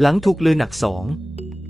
หลังถูกลือหนักสอง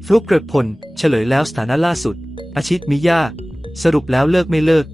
ฟลุกเกิดผลเฉลยแล้วสถานะล่าสุด อาชิตมิยาสรุปแล้วเลิกไม่เลิก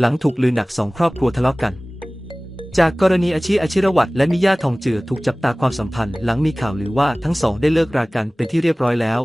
หลังถูกลือหนักสองครอบครัวทะเลาะกัน จากกรณีอาชิอาชิรวัตรและมิยาทองเจือถูกจับตาความสัมพันธ์หลังมีข่าวลือว่าทั้งสองได้เลิกรากันเป็นที่เรียบร้อยแล้ว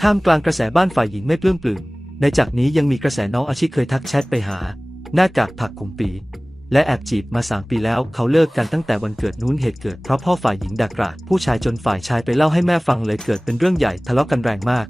ท่ามกลางกระแสบ้านฝ่ายหญิงไม่ปลื้มปลื่มในจากนี้ยังมีกระแสน้องอาชิเคยทักแชทไปหา หน้ากากผักขุมปี และแอบจีบมาสามปีแล้วเขาเลิกกันตั้งแต่วันเกิดนู้นเหตุเกิดเพราะพ่อฝ่ายหญิงด่ากราดผู้ชายจนฝ่ายชายไปเล่าให้แม่ฟังเลยเกิดเป็นเรื่องใหญ่ทะเลาะกันแรงมาก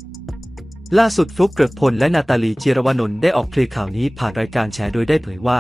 ล่าสุดฟลุกเกิดพลและนาตาลีเจยรวนนท์ได้ออกเคลียร์ข่าวนี้ผ่านรายการแชร์โดยได้เผยว่า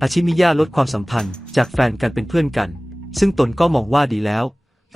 อาชิมิยาลดความสัมพันธ์ จากแฟนกันเป็นเพื่อนกัน ซึ่งตนก็มองว่าดีแล้ว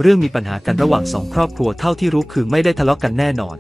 เรื่องมีปัญหากันระหว่างสองครอบครัวเท่าที่รู้คือไม่ได้ทะเลาะกันแน่นอน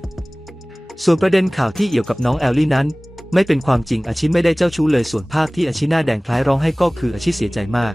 ส่วนประเด็นข่าวที่เกี่ยวกับน้องแอลลี่นั้น ไม่เป็นความจริงอาชิไม่ได้เจ้าชู้เลยส่วนภาพที่อาชิหน้าแดงคล้ายร้องให้ก็คืออาชิเสียใจมาก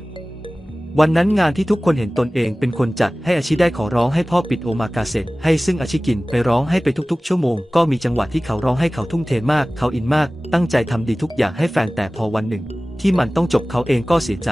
วันนั้นงานที่ทุกคนเห็นตนเองเป็นคนจัดให้อาชิได้ขอร้องให้พ่อปิดโอมากาเสร็ให้ซึ่งอาชิกินไปร้องให้ไปทุกๆ ชั่วโมงก็มีจังหวะที่เขาร้องให้เขาทุ่มเทมากเขาอินมาก ตั้งใจทำดีทุกอย่างให้แฟนแต่พอวันหนึ่ง ที่มันต้องจบเขาเองก็เสียใจ